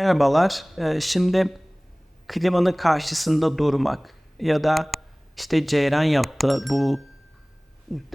Merhabalar. Ee, Şimdi klimanın karşısında durmak ya da işte Ceyran yaptı bu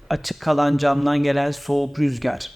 açık kalan camdan gelen soğuk rüzgar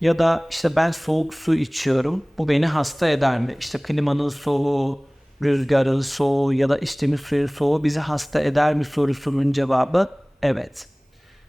ya da işte ben soğuk su içiyorum bu beni hasta eder mi? İşte klimanın soğuğu, rüzgarın soğuğu ya da içtiğimiz suyun soğuğu bizi hasta eder mi sorusunun cevabı evet.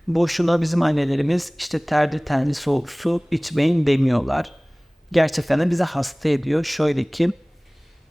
Boşuna bizim annelerimiz işte terli tenli soğuk su içmeyin demiyorlar. Gerçekten de bizi hasta ediyor. Şöyle ki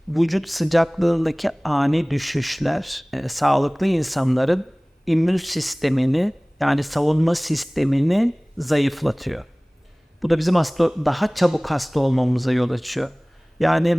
vücut sıcaklığındaki ani düşüşler e, sağlıklı insanların immün sistemini yani savunma sistemini zayıflatıyor. Bu da bizim hasta daha çabuk hasta olmamıza yol açıyor. Yani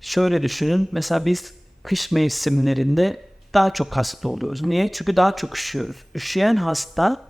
şöyle düşünün mesela biz kış mevsimlerinde daha çok hasta oluyoruz. Niye? Çünkü daha çok üşüyoruz. Üşüyen hasta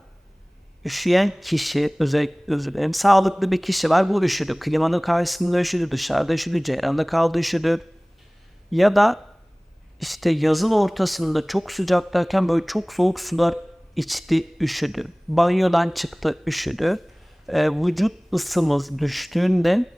üşüyen kişi, özellikle özür dilerim, sağlıklı bir kişi var. Bu üşüdü. Klimanın karşısında üşüdü, dışarıda üşüdü, ceyranda kaldı üşüdü. Ya da işte yazın ortasında çok sıcaktayken böyle çok soğuk sular içti, üşüdü. Banyodan çıktı, üşüdü. Ee, vücut ısımız düştüğünde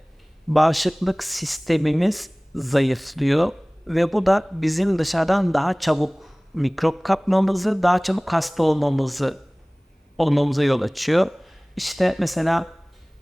bağışıklık sistemimiz zayıflıyor ve bu da bizim dışarıdan daha çabuk mikrop kapmamızı, daha çabuk hasta olmamızı olmamıza yol açıyor. İşte mesela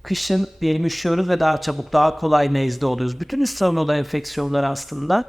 kışın diyelim üşüyoruz ve daha çabuk, daha kolay nezle oluyoruz. Bütün üst solunumlu enfeksiyonlar aslında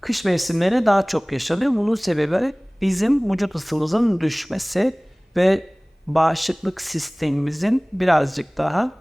kış mevsimleri daha çok yaşanıyor. Bunun sebebi bizim vücut ısımızın düşmesi ve bağışıklık sistemimizin birazcık daha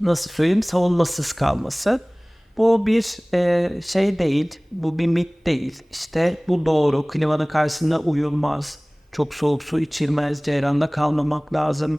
nasıl söyleyeyim savunmasız kalması. Bu bir e, şey değil, bu bir mit değil. İşte bu doğru, klimanın karşısında uyulmaz, çok soğuk su içilmez, ceyranda kalmamak lazım.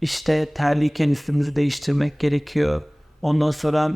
İşte terliyken üstümüzü değiştirmek gerekiyor. Ondan sonra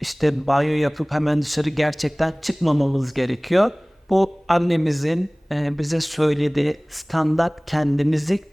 işte banyo yapıp hemen dışarı gerçekten çıkmamamız gerekiyor. Bu annemizin e, bize söylediği standart kendimizi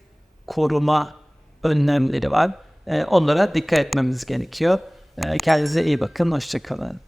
koruma önlemleri var. E, onlara dikkat etmemiz gerekiyor. E, kendinize iyi bakın, hoşçakalın.